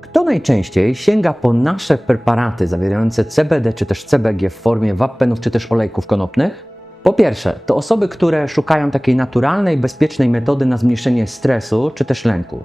Kto najczęściej sięga po nasze preparaty zawierające CBD czy też CBG w formie wappenów czy też olejków konopnych? Po pierwsze, to osoby, które szukają takiej naturalnej, bezpiecznej metody na zmniejszenie stresu czy też lęku,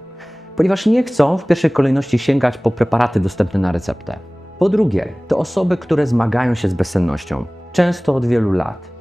ponieważ nie chcą w pierwszej kolejności sięgać po preparaty dostępne na receptę. Po drugie, to osoby, które zmagają się z bezsennością, często od wielu lat.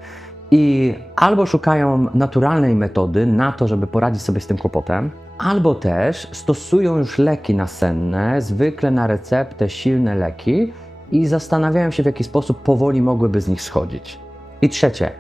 I albo szukają naturalnej metody na to, żeby poradzić sobie z tym kłopotem, albo też stosują już leki nasenne, zwykle na receptę silne leki i zastanawiają się, w jaki sposób powoli mogłyby z nich schodzić. I trzecie,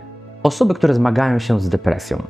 osoby, które zmagają się z depresją.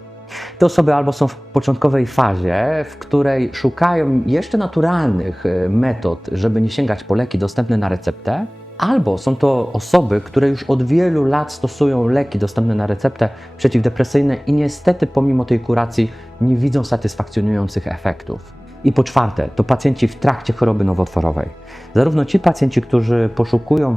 Te osoby albo są w początkowej fazie, w której szukają jeszcze naturalnych e, metod, żeby nie sięgać po leki dostępne na receptę, albo są to osoby, które już od wielu lat stosują leki dostępne na receptę przeciwdepresyjne i niestety pomimo tej kuracji nie widzą satysfakcjonujących efektów. I po czwarte, to pacjenci w trakcie choroby nowotworowej. Zarówno ci pacjenci, którzy poszukują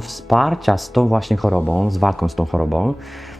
wsparcia z tą właśnie chorobą, z walką z tą chorobą,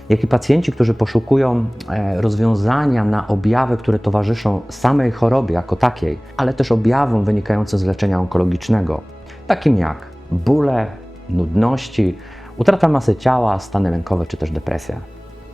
jak i pacjenci, którzy poszukują e, rozwiązania na objawy, które towarzyszą samej chorobie jako takiej, ale też objawom wynikającym z leczenia onkologicznego, takim jak bóle, nudności, utrata masy ciała, stany lękowe czy też depresja.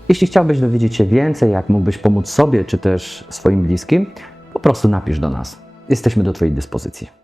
Jeśli chciałbyś dowiedzieć się więcej, jak mógłbyś pomóc sobie czy też swoim bliskim, po prostu napisz do nas. Jesteśmy do Twojej dyspozycji.